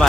ไว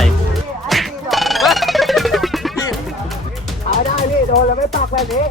เอาได้พี่โดนแล้วไม่ปักแบบนี้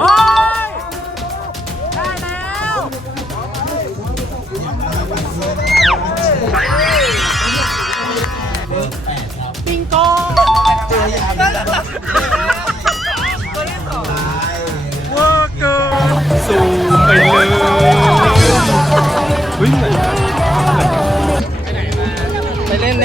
โอ้ยได้แล้วปิงโก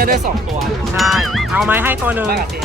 ไปเล่นได้ได้สองตัวใช่ เอาไหมให้ตัวหนึ่งบ้ากับเจ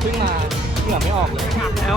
เพิ่งมาเหงื่อไม่ออกเลยแล้ว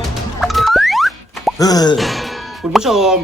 คุณผู้ชม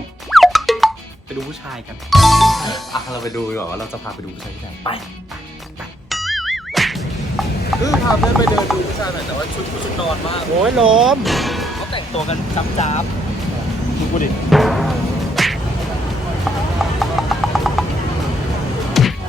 ไปดูผู้ชายกันอะเราไปดูดีกว่าว่าเราจะพาไปดูผู้ชายที่ไหนไปคือพาเพื่อนไปเดินดูผู้ชายหน่อยแต่ว่าชุดชุดนอนมากโอ้ยลมเขาแต่งตัวกันจับจับดูกูดิ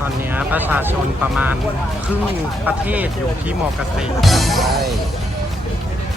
อนเนี้ยประชาชนประมาณครึ่งประเทศอยู่ที่มอเกษตรใช่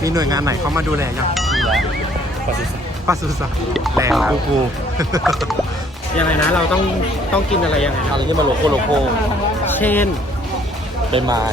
มีหน่วยงานไหนเข้ามาดูแลยังดีแล้วปศุสัตว์ปศุสัตว์แรงนะกูกู ยังไงนะเราต้องต้องกินอะไรยังไงนะอะไรที่มาโลโก้โลโก้เช่นใบไม้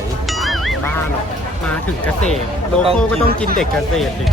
บ้านเหรอมาถึงเกษตรโลต้องโก้กินก็ต้องกินเด็กเกษตรดิ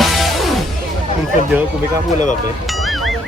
มึงคนเยอะกูไม่กล้าพูดเลยแบบนี้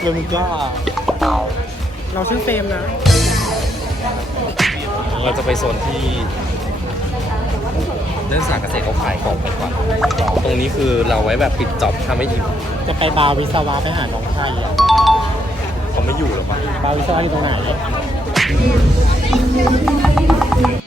เลยมึงกล้าเราชื่อเฟรมนะ เราจะไปโซนที่นักศึกษาเกษตรเขาขายของกันก่อน ตรงนี้คือเราไว้แบบปิดจ็อบทำให้อิ่มจะไปบาร์วิศวะไปหาน้องไทยอะเขาไม่อยู่หรอกปะบาร์วิศวะอยู่ตรงไหน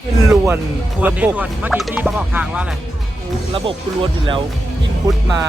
ขึ้นลวนระระบบบบเมื่อกี้พี่เขาบอกทางว่าอะไร ระบบกูลวนอยู่แล้วอินพุตมา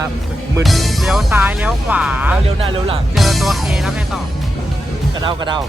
มึนเลี้ยวซ้ายเลี้ยวขวาเลี้ยวหน้าเลี้ยวหลังเจอตัวเคแล้วไงต่อกระเด้ากระเด้า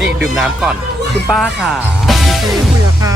นี่ดื่มน้ำก่อน คุณป้าค่ะเฟรมคุยกับใคร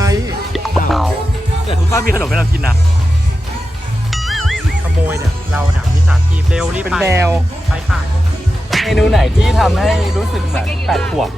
เกิดคุณป้ามีขนมให้เรากินนะ ขโมยเนี่ย เราเนี่ยมิจฉาชีพเร็วรีบเป็นไปแมว ไปค่ะ เมนูไหนที่ทำให้รู้สึกเหมือนแปดขวบ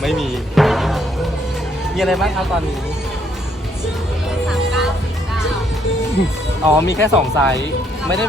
ไม่มี มีอะไรบ้างครับตอนนี้ อ๋อมีแค่สองไซส์ ไม่ได้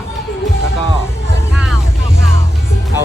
แล้วก็ เอาสี่เก้า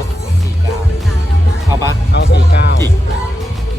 เอาปะเอาสี่เก้าอีก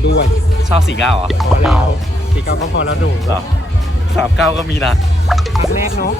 ด้วยชอบสี่เก้าเหรอพอแล้วสี่เก้าก็พอแล้วดูเหรอสามเก้าก็มีนะครั้งแรกเนาะ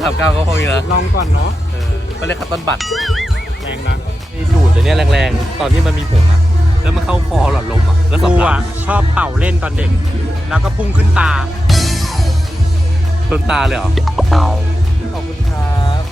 สามเก้าก็พอมีนะลองก่อนเนาะเออก็เรียกคัตต้นบัตรแรงนะนี่ดูดเลยเนี่ยแรงๆ ตอนที่มันมีผงอะแล้วมันเข้าคอหลอดลมอะแล้วกูสำลัอะกชอบเป่าเล่นตอนเด็ก แล้วก็พุ่งขึ้นตาต้นตาเลยเหรอขอบคุณครับ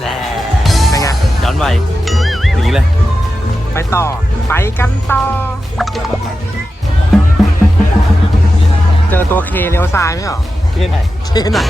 แหละเป็นไงย้อนวัยอย่างนี้ เลย ไปต่อ ไปกันต่อ เจอตัวเคเลี้ยวซ้ายไหมเหรอที่ไหนเคไหน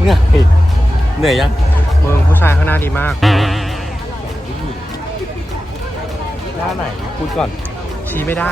เหนื่อยเหนื่อยยังมึงผู้ชายข้างหน้าดีมากหน้าไหนพูดก่อน ชี้ไม่ได้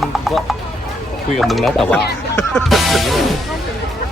มึงก็คุยกับมึงแล้วแต่ว่า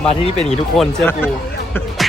มาที่นี่เป็นอย่างนี้ทุกคนเชื่อกู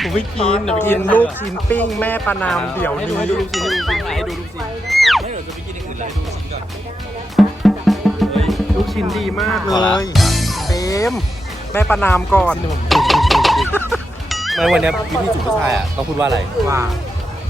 กูไม่กินเดี๋ยวไปกิกินนลูกชิ้นปิ้งแม่ประนามเดี๋ยวให้ดูนี้ให้ดูลูกชิ้นให้ดูลูกชิ้นให้ดูลูกชิ้นไม่เดี๋ยวจะไปกินอย่างอื่นเลยให้ดูลูกชิ้นก่อนเฮ้ยลูกชิ้นดีมากเลพอละ ยเต็มแม่ประนามก่อนไม่วันเนี้ยพี่พี่จุ๊ผู้ชายอะต้องพูดว่าอะไรว่า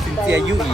ซินเจียยู่อี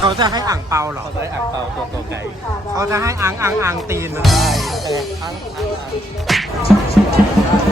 เขาจะให้อ่างเปาเหรอ เขาจะได้อ่างเปาตัวโตไก่เขาจะให้อังอังอังตีนนะใช่แต่อังอังอัง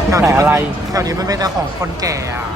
แถวนี้แต่อะไร แถวนี้มันเป็นแต่ของคนแก่อะ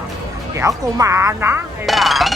เดี๋ยวกูมานะไอ้หลาน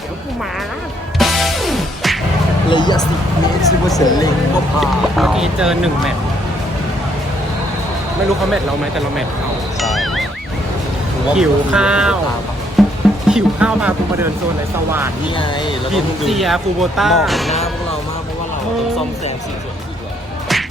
เดี๋ยวกูมานะระยะสิบเมตรชิวเสนเล็งก็พาเมื่อกี้เจอหนึ่งแมตช์ไม่รู้เขาแมตช์เราไหมแต่เราแมตช์เขาใช่หิวข้าวหิวข้าวมากูมาเดินโซนไรสว่านนี่ไงเราหิต้อนงดูเจียฟูโบต้าเหมาะหน้าพวกเรามากเพราะว่าเราต้องซ่อมแซมสิ่งส่วนที่เหลือ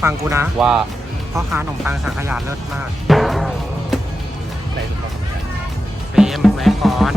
ฟังกูนะว่าพ่อค้าขนมปังสังขยาเลิศมากใน สมบัติเฟรมแวะก่อน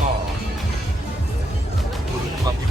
ก็คุณความอิ่ม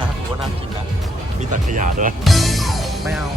น่ากูว่าน่ากินนะมีตักขยะด้วยไม่เอา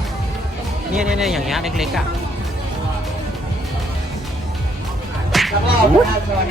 เนี่ยเนี่ยเนี่ยอย่างเงี้ยเล็กๆอะ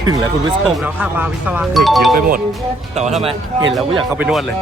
ถึงแล้วคุณผู้ชผมมแล้วค่ะบาร์วิศวะเด็กเยอะไปหมด แต่ว่าทำไม เห็นแล้วกูอยากเข้าไปนวดเลย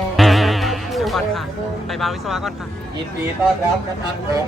เดี๋ยวก่อนค่ะ ไปบาร์วิศวะก่อนค่ะ ยินดีต้อนรับนะครับผม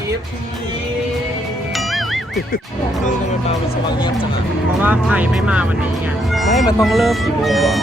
ยิปซี มึงทำไมมาเป็นสว่างเงียบจังอะเพราะว่าใครไม่มาวันนี้ไงไม่ มันต้องเริ่มกี่โมงก่อน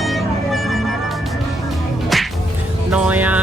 น้อยอะ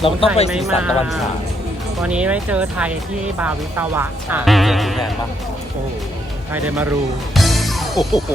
เราต้องไปสีสันตะวันฉายวันนี้ไม่เจอไทยที่บาวิตาวะอะเจอคุณแทนปะโอ้ไทยเดมารูโอ้โห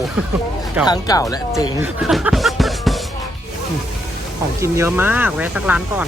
เก่าทั้งเก่าและเจ๋งของกินเยอะมาก แวะสักร้านก่อน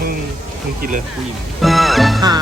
มึง มึงกินเลยกูอิ่มฮะ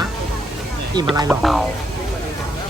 อิ่มอะไรหรอ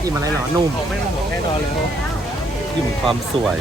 อิ่มอะไรหรอหนุ่ม ไม่หมดแน่นอนเลยอิ่มความสวย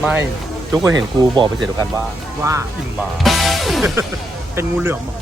ไม่ ทุกคนเห็นกูบอกไปเสร็จเดียวกันว่าว่าอิ่มหมา เป็นงูเหลือมเหรอ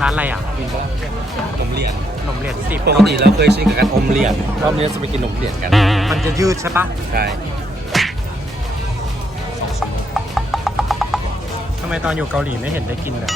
ร้านอะไรอะกินว่าขนมเหรียญขนมเหรียญสิบปกติเราเคยชินกับการอมเหรียญรอบนี้จะไปกินขนมเหรียญกันมันจะยืดใช่ปะใช่ทำไมตอนอยู่เกาหลีไม่เห็นได้กินเลย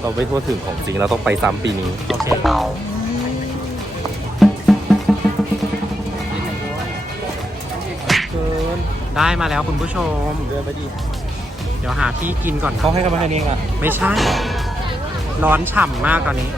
เราไม่ทั่วถึงของจริงเราต้องไปซ้ำปีนี้ โอเค ได้มาแล้วคุณผู้ชม เดินไปดิเดี๋ยวหาที่กินก่อนนะเขาให้กันมาแค่นี้เองอะไม่ใช่ ร้อนฉ่ำมากตอนนี้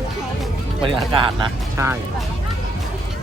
วันนี้อากาศนะ ใช่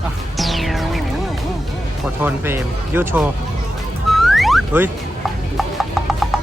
อะอดทนเฟรมยืดโชว์เฮ้ย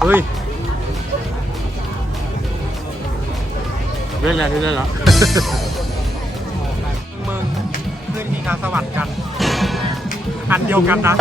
เฮ้ย เล่นแล้วเล่นแล้วมึงขึ้นมีการสวัสดิ์กัน อันเดียวกันนะ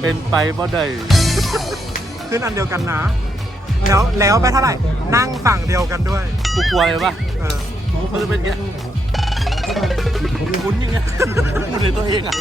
เป็นไปบ่ได้ขึ้นอันเดียวกันนะ แล้วแล้วไปเท่าไหร่ นั่งฝั่งเดียวกันด้วย กูกลัวเลยปะเออมันจะเป็นอย่างเงี้ยหมุนอย่างเงี้ยหมุนในตัวเองอะ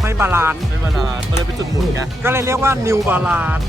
ไม่บาลานซ์ไม่มานานมันเลยเป็นจุดหมุนไงก็เลยเรียกว่านิวบาลานซ์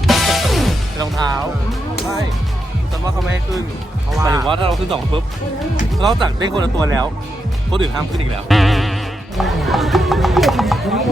เป็นรองเท้าใช่แต่ว่าเขาไม่ให้ขึ้นเพราะว่าหมายถึงว่าถ้าเราขึ้นสองคนปุ๊บนอกจากได้คนละตัวแล้วคนอื่นห้ามขึ้นอีกแล้ว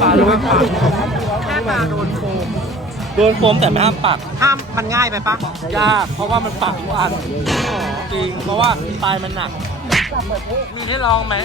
ปลาโดนปากแค่ปลา โดนโฟมโดนโฟมแต่ไม่ห้ามปัก ห้ามมันง่ายไปปะยากเพราะว่ามันปักทุกอันจริงเพราะว่าปลายมันหนัก มีให้ลองไหม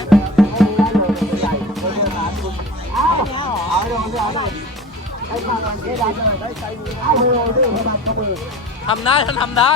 เอาเดี๋ยวมันจะเอาได้ให้ฟังมันได้ดังได้ใจมือเอาเลยด้วยให้มันกระมือทำได้ฉันทำได้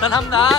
ฉันทำได้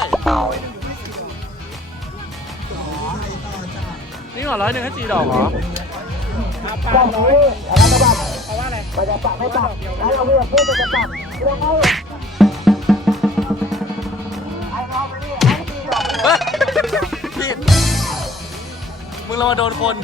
นี่เหรอร้อยหนึ่งให้สี่ดอกเหรอ ตรงนี้อะไรนะบัตรเพราะว่าอะไรมันจะปักไม่ปักแล้วเราเรียกพูดมันจะปักเรื่องเอาไอ้น้องไปนี่ไอ้ที่ดอกเลยเฮ้ยผิดมึงเรามาโดนคน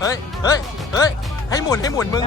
เฮ้ย เฮ้ย เฮ้ย ให้หมุนให้หมุนมึง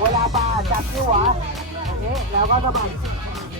เวลาปลาจับที่หัวโอเคแล้วก็สะบัด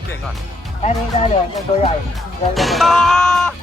เปลี่ยนก่อนแค่นี้ได้เลยเป็นตัวใหญ่เดินเลยต่อ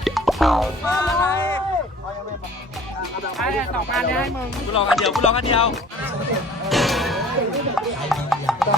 อ้สองอันนี้ให้มึงกูลองอันเดียวกูลองอันเดียว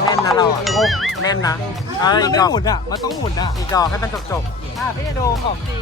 เล่นนะเราอะเล่นนะเออมัอีนกไม่ดอกหมุนอะ มันต้องหมุนอะ อีกดอกให้มันจบจบอะพี่จะดูของจริง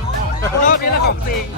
รอบนี้แหละของจริงๆ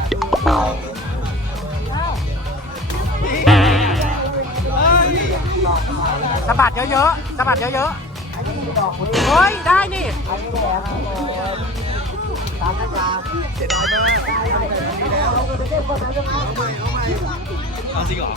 สะบัดเยอะๆสะบัดเยอะๆเฮ้ย ได้นี่อันนี้แหละตามนักลาเจ็ดร้อยมากได้แล้ว เราจะได้คนนั้นจะมาเอาจริงเหรอ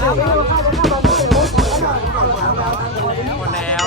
เราไม่รู้ค่าจะเข้ามาไม่รู้หมดแล้ว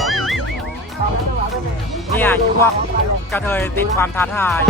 เนี่ยพวกกระเทยติดความท้าทาย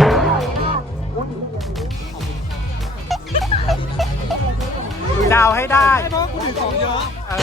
ดาวให้ได้เพราะกูถือของเยอะเออ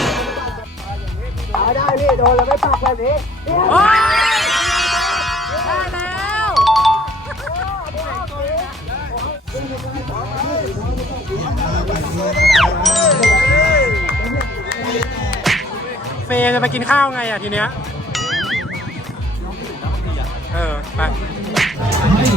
เอาได้พี่โดนแล้วไม่ปักแบบนี้โอ้ยได้แล้ว เฟย์จะไปกินข้าวไงอะทีเนี้ย เออ ไป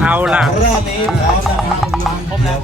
เอาล่ะ รอบนี้พร้อมนะครับครบแล้ว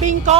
ปิงโกร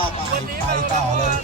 อบไปต่อเลย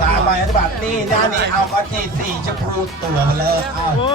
ตามไปบัตรนี่ด้านนี้เอาก็จีสี่ชมพูตัวมาเลยเอาเว้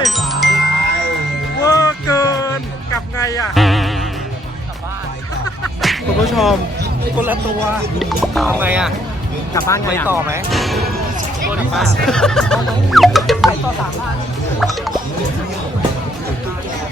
ย เวอร์เกิน กลับไงอะคุณผู้ชมคนละตัวทำไงอะ กลับบ้านไงไปอะต่อไหมกลับบ้าน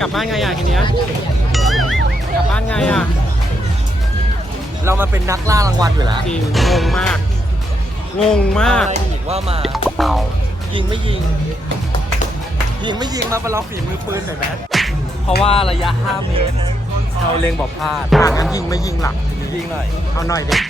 กลับบ้านไงอะทีเนี้ยกลับบ้านไงอะ เรามาเป็นนักล่ารางวัลอยู่แล้วจริงงงมาก งงมากอะไรอีกว่ามา ยิงไม่ยิง ยิงไม่ยิงมาประลองฝีมือปืนหน่อยไหมเพราะว่าระยะ 5 เมตร เราเล็งบอกพลาดอะงั้นยิงไม่ยิงหลักยิงหน่อย เอาหน่อยเด็ก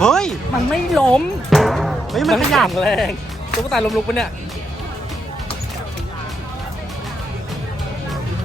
เฮ้ย มันไม่ล้มเฮ้ยมันขยับแรงตุ๊กตาล้มลุกปะเนี่ย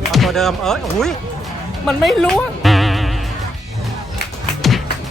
เอาตัวเดิมเอ้ยอุ้ยมันไม่ล่วง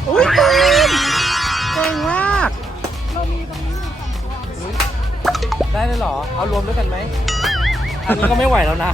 อุ้ยเก่งเก่งมาก ได้เลยเหรอ เอารวมด้วยกันไหม อันนี้ก็ไม่ไหวแล้วนะ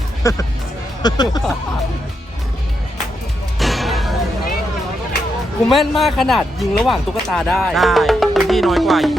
กูแม่นมากขนาดยิงระหว่างตุ๊กตาได้ ได้พื้นที่น้อยกว่าอีก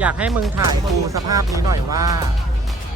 อยากให้มึงถ่ายกูสภาพนี้หน่อยว่า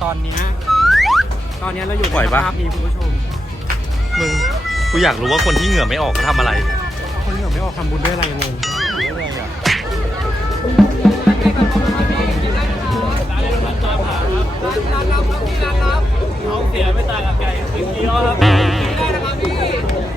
ตอนเนี้ยตอนเนี้ยเราอยู่ไหวในสปะ ภาพนี้คุณผู้ชมมึงกูอยากรู้ว่าคนที่เหงื่อไม่ออกเขาทำอะไร คนเหงื่อไม่ออกทำบุญด้วยอะไรงง เสียไม่ต่างกับไก่คือเกี๊ยวครับได้นะครับพี่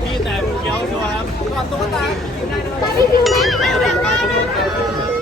พี่แต่เกี๊ยวชัวร์ครับก่อนตุ๊กตากิ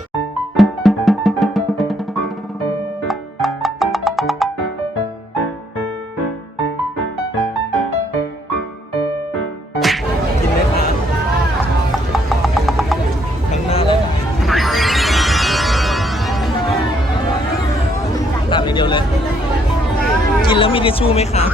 ไหมครับ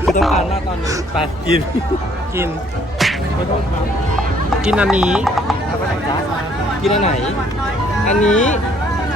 คือต้องการมากตอนนี้ ไปกิน กินกินอันนี้เอาไปไหนจ๊ะกินอันไหน อันนี้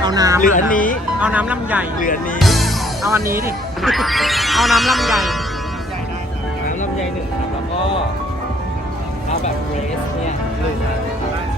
เอาน้ำหรืออันนี้ เอาน้ำลำไยเหลืออันนี้ เอาอันนี้ดิ เอาน้ำลำไยน้ำลำไยหนึ่งครับ แล้วก็เอาแบบเรสเนี่ยหนึ่งครับ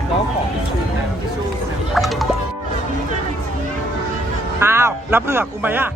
แล้วของทิชชู่นะทิชชู่ใช่ไหม อ้าว แล้วเผือกกูไหมอะ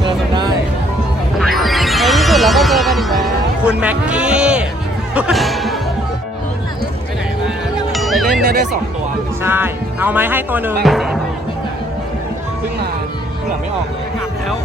เจอกันได้ในที่สุดเราก็เจอกันอีกแล้วคุณแม็กกี้ ไปไหนมาไปเล่นได้ได้สองตัวใช่ เอาไหมให้ตัวหนึ่งบ้างสีเพิ่งมาเหงื่อไม่ออกเลยกลับแล้ว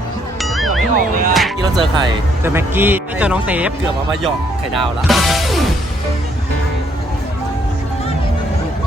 เหงื่อไม่ออกเลยอะที่เราเจอใครเจอแม็กกี้ไม่ เจอน้องเซฟเกือบเอามาหยอกไข่ดาวแล้ว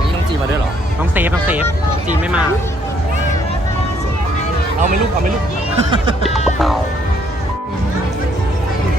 นี่น้องจีมาด้วยเหรอ น้องเซฟน้องเซฟจีนไม่มา เอาไม่ลูกเอาไม่ลูกเ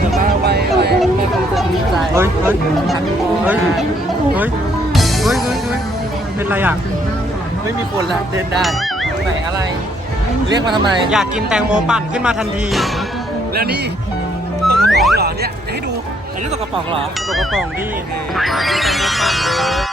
ดี๋ยวมาไว้ไว้แม่คงจะดีใจเฮ้ยเฮ้ยทั้งพอเฮ้ยเฮ้ยเฮ้ยเฮ้ยเฮ้ยเป็นไรอะไม่มีคนละเดินได้ไหนอะไร เรียกมาทำไมอยากกินแตงโมปั่นขึ้นมาทันที แล้วนี่ตกกระป๋อง เหรอเนี่ยให้ดูอันนี้ตกกระป๋องเหรอตัวกระป๋องดิอยากกินแตงโมปั่นเลย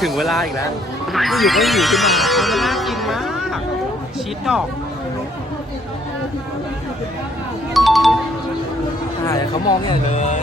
ถึงเวลาอีกแล้วไม่อยู่ก็อยู่ขึ้นมามันน่ากินมากชีสดอกถ่ายเขามองอย่างเลย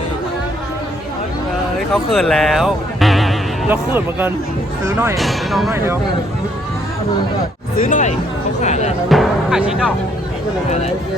เฮ้ยเขาเขินแล้ว เราเขินเหมือนกัน ซื้อหน่อยซื้อน้องหน่อยเร็วซื้อหน่อยเขาขายอะไรขายชีสดอก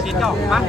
ชีสดอกปะ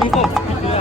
มีกบอีกด้วย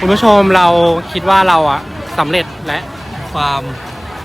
คุณผู้ชมเราคิดว่าเราอะสำเร็จและความ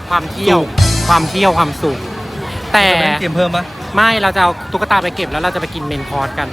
ความเที่ยว ความเที่ยวความสุขแต่จะเล่นเกมเพิ่มปะไม่เราจะเอาตุ๊กตาไปเก็บแล้วเราจะไปกินเมนคอร์สกัน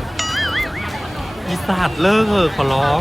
อีสัตว์เลิกเถอะขอร้อง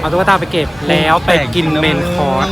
เอาตุ๊กตาไปเก็บแล้วไปกินเมนคอร์ส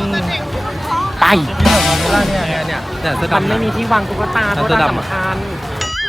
ไปกินแบบมันไม่ได้เนี่ยเนี่ยเนี่ยเนี่ยเสื้อมันดำไม่มีที่วางตุ๊กตาเอาตุ๊กตัวตาสำคัญ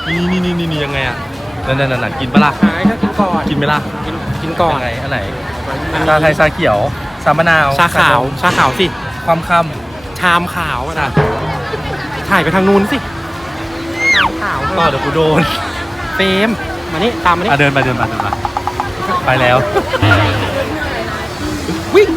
นี่นี่นี่นี่นี่ยังไงอะนั่นนั่นนั่นกินปะล่ะหายก็กินก่อนกินไหมล่ะกินกินก่อนยังไงอันไหนชาไทยชาเขียวชามะนาวชาขาวชาขาวสิ ความค่ชามขาวอะนะถ่ายไปทางนู้นสิ ชามขาวต่อเดี๋ยวกูโดนเฟรมมานี่ตามมานี่อะเดินไปเดินไปเดินไปไปแล้ว วิ่ง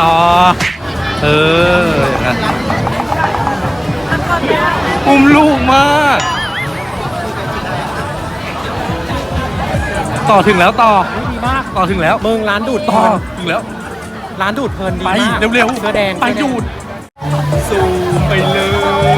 ต่อ เอออย่างนั้นอุ้มลูกมาก ต่อถึงแล้วต่อ ดีมากต่อถึงแล้ว เมืองร้านดูดต่อถึงแล้ว ร้านดูดเพลินดีไปมากเร็วเสื้อแดงไปดูดซูมไปเลย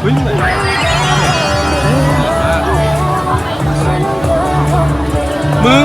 เฮ้ยเหนื่อยมึง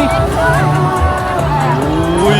อุ้ย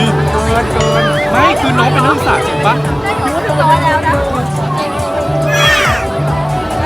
เกินเกิน ไม่คือน้องเป็นนักศึกษาจริงปะ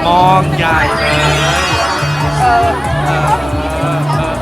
มองใหญ่เลยเออเออเออ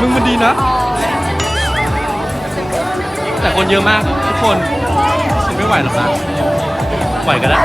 มึงมันดีนะ แต่คนเยอะมากทุกคนฉันไม่ไหวหรอกนะไหวก็ได้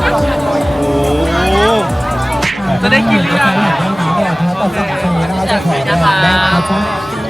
โอ้โหจะได้กินหรือยังจะขอได้ได้ครับขอ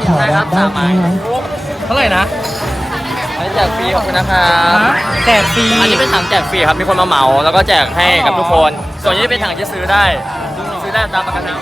ได้ได้ไหมเท่าไหร่นะแจกฟรีขอบคุณนะครับแจกฟรีอันนี้เป็นถังแจกฟรีครับมีคนมาเหมาแล้วก็แจกให้กับทุกคน ส่วนนี้เป็นถังที่ซื้อได้ ซื้อได้ตามปกติ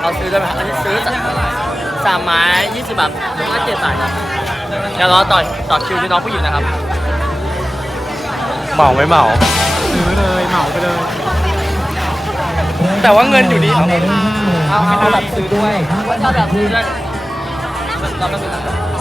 เราซื้อได้ไหมอันนี้ซื้อสามไม้ยี่สิบบาทถึงว่าเจ็ดบาทครับเดี๋ยวรอต่อต่อคิวที่น้องผู้หญิงนะครับเหมาไม่เหมาซื้อเลยเหมาไปเลย แต่ว่าเงินอยู่นี่เอา เอาเอาแบบซื้อด้วยเอาแบบซื้อด้วยเราไม่ซื้อ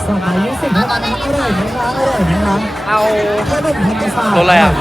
สองร้อยยี่สิบนะครับอร่อยไหมครับอร่อยไหมครับเอาขนมธรรมศาสตร์รสอะไรอะ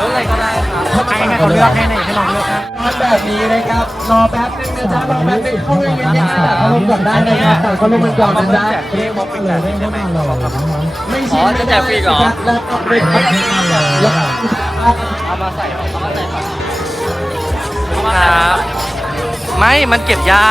รถอะไรก็ได้ครับให้ให้เขาเลือกให้หน่อยให้ลองเลือกนะแบบนี้นะครับรอแป๊บนึงนะจ๊ะรอแป๊บนึงเข้าเรียนยังไงแต่เขาลงก่อนได้นะครับแต่เขาลงกันก่อนนะจ๊ะเรียกว่าเป็นแบบนี้ได้ไหมไม่อ๋อจะแจกฟรีเหรอแล้วก็เป็นแบบนี้แล้วเอามาใส่เอามาใส่ครับครับ ไม่ มันเก็บยา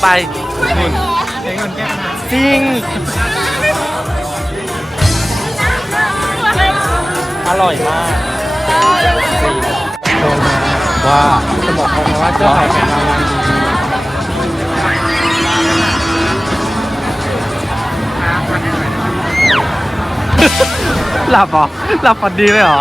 ไปนู่นจริง อร่อยมากโทรมาว่าจะบอกเขาว่าเจ้าขายเป็นรางวัลหลับเหรอ หลับฝันดีเลยเหรอ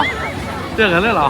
เจอกันเลยเหรอ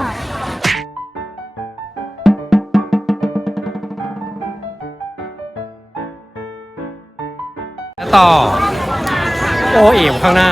ต่อ โอเอ๋วข้างหน้า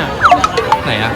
ไหนอะ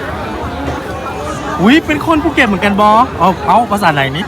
อุ้ยเป็นคนภูเก็ตเหมือนกันบอเอาเอาภาษาไหนนี่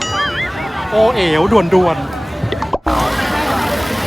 โอเอ๋วด่วนด่วนๆ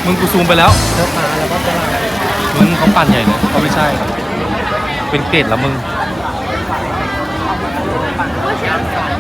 มึงกูซูมไปแล้วเจ้าตาแล้วก็ตลาดมึงเขาปั่นใหญ่เลยเขาไม่ใช่ เป็นเกรดแล้วมึง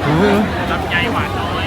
อุ้ยลำไยหวานน้อย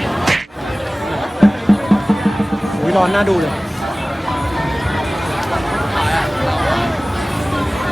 อุ้ยร้อนน่าดูเลย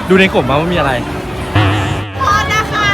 ดูในกลุ่มมาว่ามีอะไร โทษนะคะ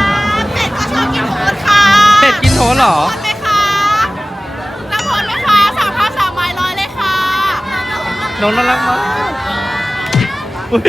เป็ดก็ชอบกินโทษค่ะเป็ดกินโทนเหรอ โทษไหมคะน้ำโทษไหมคะสามข้าวสามไม้ร้อยเลยค่ะน้องน่ารักมากอุ้ย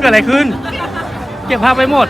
เกิดอะไรขึ้น เก็บภาพไปหมด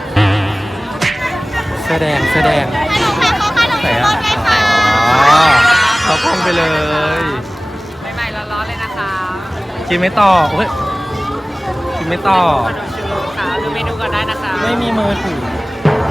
แสดงแสดงให้ลงค่ะเขาให้ลงไหนรอะถไหมคะอ๋อเขาคงไปเลย ใหม่ๆร้อนๆเลยนะคะ กินไม่ต่อโอ้ย กินไม่ต่อค่ะดูเมนูก่อนได้นะคะไม่มีมือถือ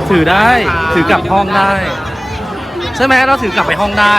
ถือได้ ถือกลับห้องได้ ใช่ไหมเราถือกลับไปห้องได้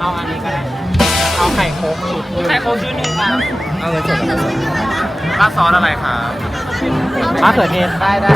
เอาอันนี้ก็ได้ เอาไข่โค้กชุดไข่โค้กชุดหนึงค่ะเอาเงินสดเอาเงินสดราดซอสอะไรคะมะเขือเทศได้ได้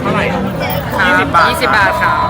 เท่าไหร่ยี่สิบบาทยี่สิบบาทครับ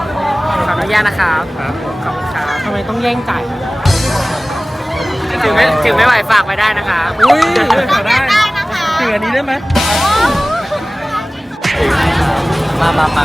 ขออนุญาตนะครับ ครับขอบคุณครับทำไมต้องแย่งจ่าย ถึงไม่ถึงไม่ไหวฝากไว้ได้นะครับอุ้ยฝากได้ได้นะคะถืออันนี้ได้ไหมมามามา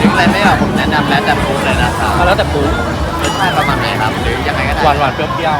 นึกอะไรไม่ออกผมแนะนำแล้วแต่ปูเลยนะครับเอาแล้วแต่ปูรสชาติประมาณไหนครับหรือยังไงก็ได้หวานหวานๆเปรี้ยว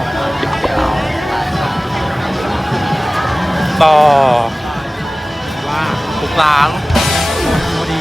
ๆต่อว่าทุกร้านพอดี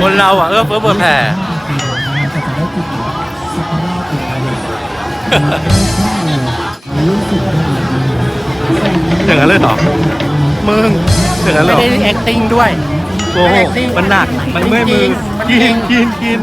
คนเราอะเออเฟื้อเปิดแผ่ อย่างนั้นเลยเหรอมึงอย่างนั้นเลยเหรอไม่ได้ acting ด้วย โอ้โหมันหนัก มันเมื่อยมือกินกินกิน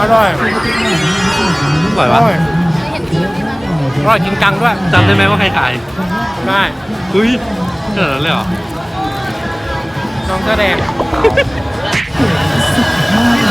อร่อยอร่อยปะอร่อยอร่อยจริงจังด้วยจำได้ไหมว่าใครขายได้เฮ้ยเออเลยเหรอน้องแสดง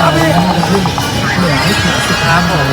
ครับผม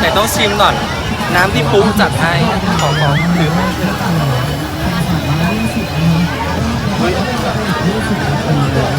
แต่ต้องชิมก่อน น้ำที่ปุ๊จัดให้ขอขอถือเฮ้ย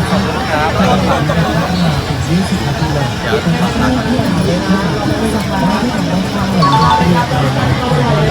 ขอบคุณครับ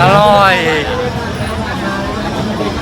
อร่อย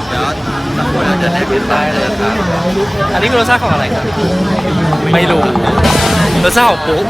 เดี๋ย สักคนอาจจะได้พิซซ่าเลยครับอันนี้คือรสชาติของอะไรครับไม่รู้รสชาติของปุ๊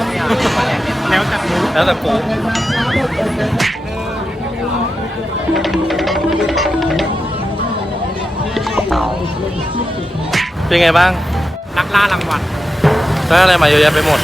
แล้วแต่ปุ๊แล้วแต่ปุ๊เป็นไงบ้าง นักล่ารางวัลได้อะไรมาเยอะแยะไปหมด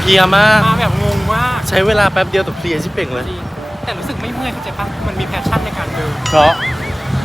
เพลียมากมาแบบงงมากใช้เวลาแป๊บเดียวแต่เพลียชิบเป่งเลยจริงแต่รู้สึกไม่เมื่อยเข้าใจปะมันมีแพชชั่นในการเดินเพราะ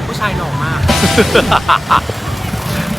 ผู้ชายหล่อมาก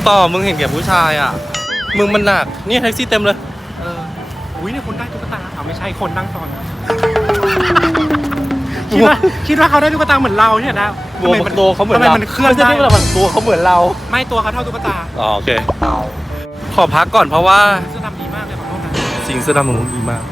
ต่อมึงเห็นแก่ผู้ชายอะ มึงมันหนัก นี่แท็กซี่เต็มเลย เออ อุ้ยเนี่ยคนได้ตุ๊กตาเอาไม่ใช่คนนั่งตอน คิดว่าคิดว่าเขาได้ตุ๊กตาเหมือนเราเนี่ยนะบัวมันตัวเขาเหมือนทำไมเรามันเคลื่อนไม่ใช่ได้ที่เราตัวเขาเหมือนเราไม่ตัวเขาเท่าตุ๊กตาอ๋อโอเค ขอพักก่อนเพราะว่าเสื้อดำดีมากเลยขอโทษนะสิงเสื้อดำมันดีมาก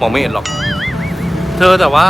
มองไม่เห็นหรอก เธอแต่ว่า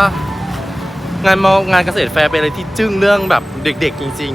งานมองานเกษตรแฟร์เป็นอะไรที่จึ้งเรื่องแบบเด็ก ๆ จริง จึง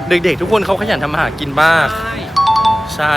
ๆ เด็ก ๆ ทุกคนเขาขยันทำอาหารกินมาก ใช่ใช่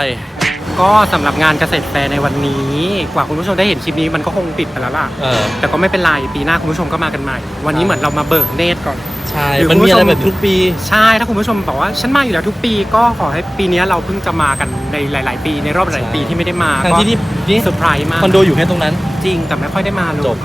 ก็สำหรับงานเกษตรแฟร์ในวันนี้ กว่าคุณผู้ชมได้เห็นคลิปนี้มันก็คงปิดไปแล้วล่ะ เออแต่ก็ไม่เป็นไรปีหน้าคุณผู้ชมก็มากันใหม่ วันนี้เหมือนเรามาเบิกเนตรก่อน ใช่หรือมันมีอะไรคุณผู้ชม แบบทุกปี ใช่ถ้าคุณผู้ชมบอกว่าฉันมาอยู่แล้วทุกปีก็ขอให้ปีนี้เราเพิ่งจะมากันในหลาย ๆ ปีในรอบหลายใช่ ปีที่ไม่ได้มาทางที่ที่ก็นี่เซอร์ไพรส์มากคอนโดอยู่แค่ตรงนั้น จริงแต่ไม่ค่อยได้มาเลยจบ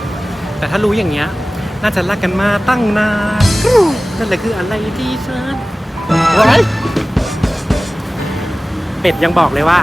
แต่ถ้ารู้อย่างเงี้ย น่าจะรักกันมาตั้งนานนั่นแหละคืออะไรที่ฉันไว้เป็ดยังบอกเลยว่า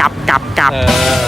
กลับกลับกลับ เออ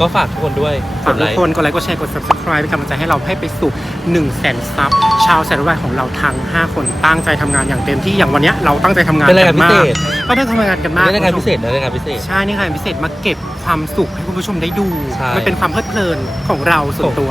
ก็ฝากทุกคนด้วยฝากไลทุกค์คนกดไลค์กดแชร์กด subscribe เป็นกำลังใจให้เราให้ไปสู่1 0 0 0 0แสนซับชาวแสนวายของเราทั้ง5 คนตั้งใจทำงานอย่างเต็มที่อย่างวันเนี้ยเราตั้งใจทำงานเป็นรายการกันพิมาเศกษก็ได้ทำงานกันมาก เป็นรายการคุณพิผู้ชเศมษนะรายการพิเศษ ใช่นี่ค่ะพิเศษมาเก็บความสุขให้คุณผู้ชมได้ดู ใช่ มันเป็นความเพลิดเพลินของเราส่วนตัว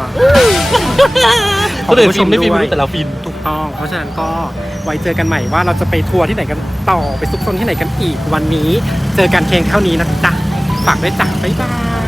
คนอื่นขฟิงนไม่ฟินด้ไม่วยรู้แต่เราฟิน ถูกต้อง เพราะฉะนั้นก็ไว้เจอกันใหม่ว่าเราจะไปทัวร์ที่ไหนกันต่อไปซุกซนที่ไหนกันอีกวันนี้ เจอกันเพียงเท่านี้นะจ๊ะฝากไว้จ้ะบ๊ายบาย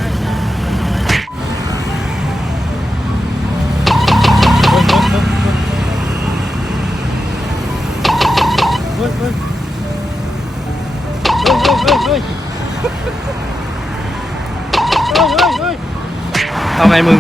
เอาไงมึง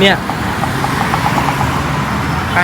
เนี่ยไป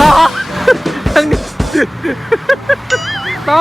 ต่อทางนี้ต่อ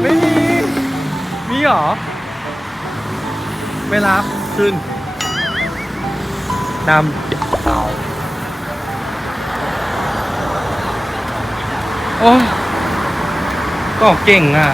ไม่มี มีเหรอ ไม่รับ ขึ้นนำโอ้ยก็เก่งอะ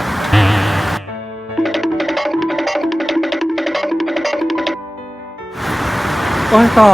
โอ้ยต่อ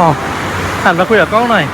หันมาคุยกับกล้องหน่อย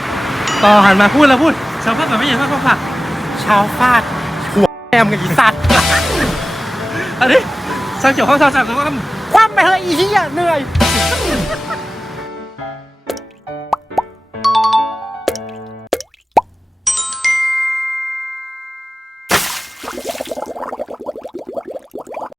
ต่อหันมาพูดแล้วพูด ชาวภาคแบบไม่อยากภาคภาคผักชาวฟาดหัวแอมกับอีสัตว์อันนี้ช่างเกี่ยวข้องช่างสั่งก็คว่ำไปเถอะอีเหี้ยเหนื่อย